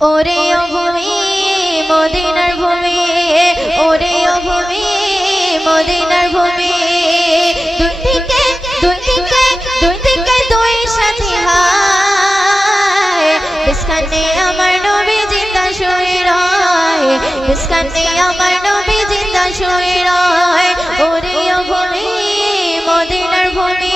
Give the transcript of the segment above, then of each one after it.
ওরে ও ভূমি, মদিনার ভূমি, ওরে ও ভূমি, মদিনার ভূমি। দুই দিকে দুই দিকে আমার নবী জিতা শুয়ে বিস্কানে আমার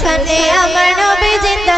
সাথে আমার নবী জিন্দা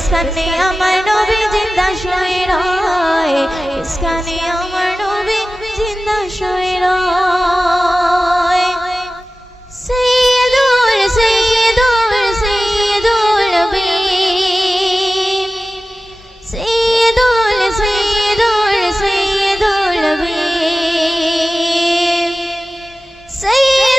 স্থানে আমার নবী জিন্দা শুয়ে রয় স্থানে আমার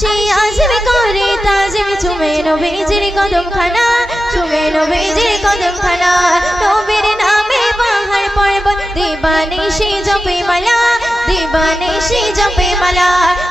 সেই আজমে করে তাজমে চুমে নবীজির কদম খানা চুমে নবীজির কদম খানা নবীর নামে বাহার পর্বত, দিবানে সে জপে মালা, দিবানে সে জপে মালা।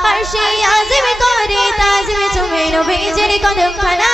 আর সেই আজমে করে তাজমে চুমে নবীজির কদম খানা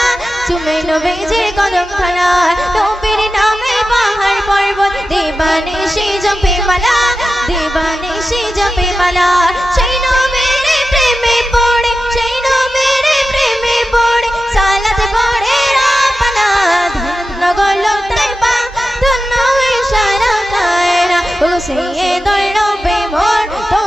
চুমে নবীজির কদম খানা নবীর নামে বাহার পর্বত, দিবানে সে জপে মালা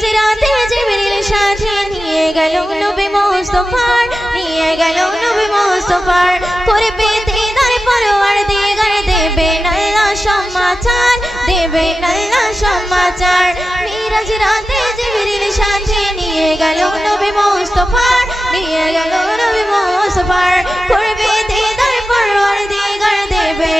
মিরাজ রাতে জিবরিল সাথে নিয়ে গেল নবী মুস্তাফার, নিয়ে গেল নবী মুস্তাফার। করবে দিদার পরওয়ার দিগার দেবে আল্লাহ সমাচার দেবে আল্লাহ সমাচার মিরাজ রাতে জিবরিল সাথে নিয়ে গেল নবী মুস্তাফার, নিয়ে গেল নবী মুস্তাফার। করবে দিদার পরওয়ার দিগার দেবে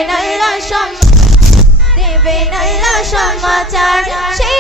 আল্লাহ সমাচার দেবেন আল্লাহ সমাচার সেই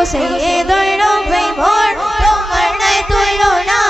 ওগো সেই দৈরবে তোমার নাই তুইল না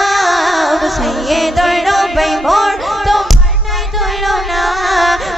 ওগো সেই দৈরবে মোর তোমার নাই তুইল না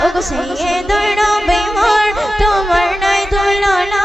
ওগো সেই দৈরবে মোর তোমার নাই তুইল না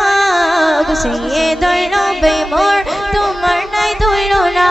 ওগো সেই দৈরবে মোর তোমার নাই তুইল না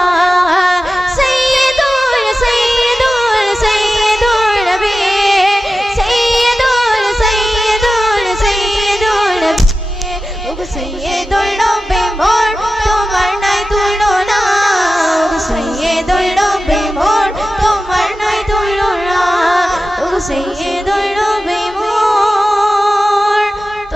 সৈয়দুল সৈয়দুল সৈয়দুল নবী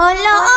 হলো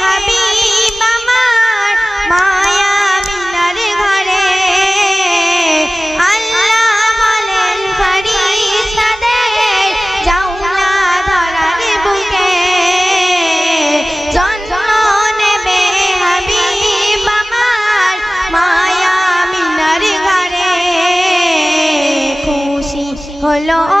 Hola.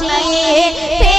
বসিয়ে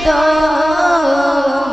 কদম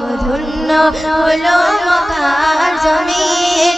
হলো মকার জমিন।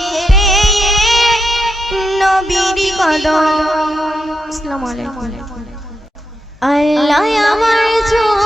নবীর আল্লাহ আমার চোখ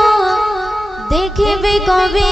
দেখবে কবে?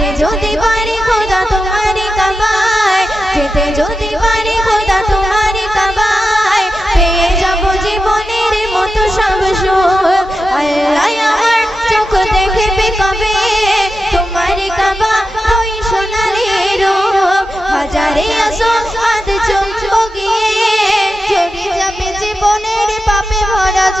ফরজ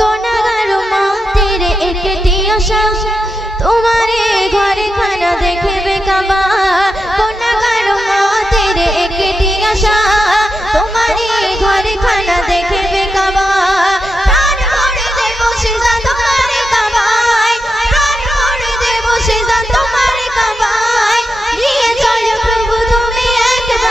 গোনাগার মা তেরে একটি আশা। তোমারে ঘরে খানা দেখবে কাবা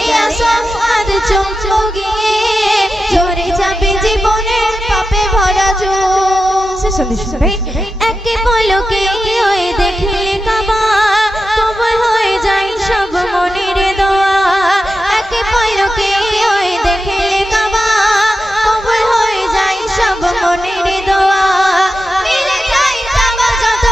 ঝরে আসা আর চমচমকে সন্দেশ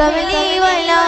কমলিওয়ালা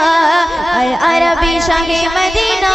আর আরবি শাহে মদিনা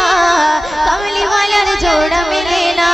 কমলিওয়ালার জোড়া মিলে না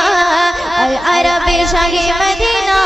আর আরবি শাহে মদিনা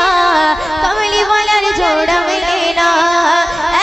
কমলিওয়ালার জোড়া মিলে না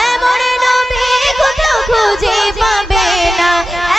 এমন নবী কোথাও খুঁজে পাবে না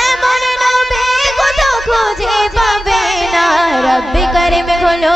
এমন নবী কোথাও খুঁজে পাবে না রব্বি করিম খোলো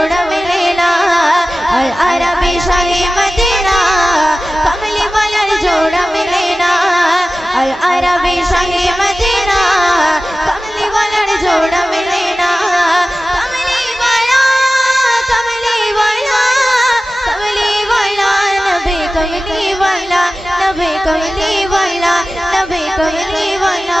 कमली वाला नबी कमली वाला नबी कमली वाला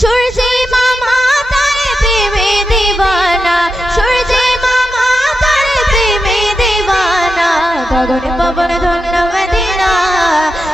সূর্যে মামা তার প্রেমে দেবানা সূর্যে মামা তার প্রেমে দেবানা গগন পবন ধন্য মদিনা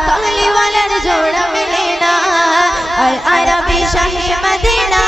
কমলি ওয়ালার জোড়া মিলে না আর আরবি শাহে মদিনা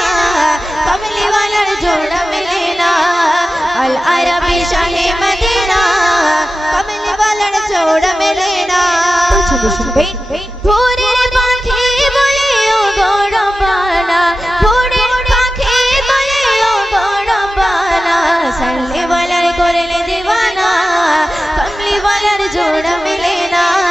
কমলি ওয়ালার জোড়া মিলে না আর আরবি শাহে মিলে বলার চৌড়া মেলে না। শুনবেন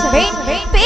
vem, vem, vem.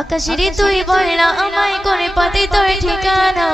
আকাশের তুই বয়রা আমায় করে পাতে তোর ঠিকানা।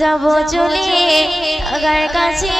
যাব চলে আগার কাছে।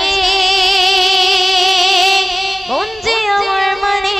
মানে মানে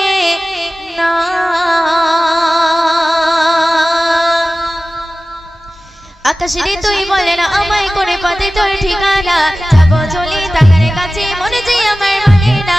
আকাশের তুই বলে না আমায় করে পাতে তোর ঠিকানা। যাব চলে তাকার কাছে মনে যে আমার মানে না।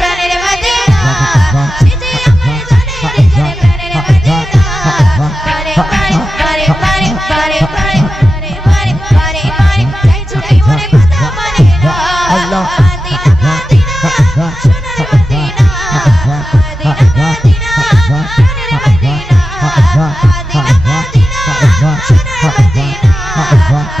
Argentina.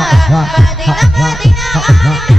مدينة مدينة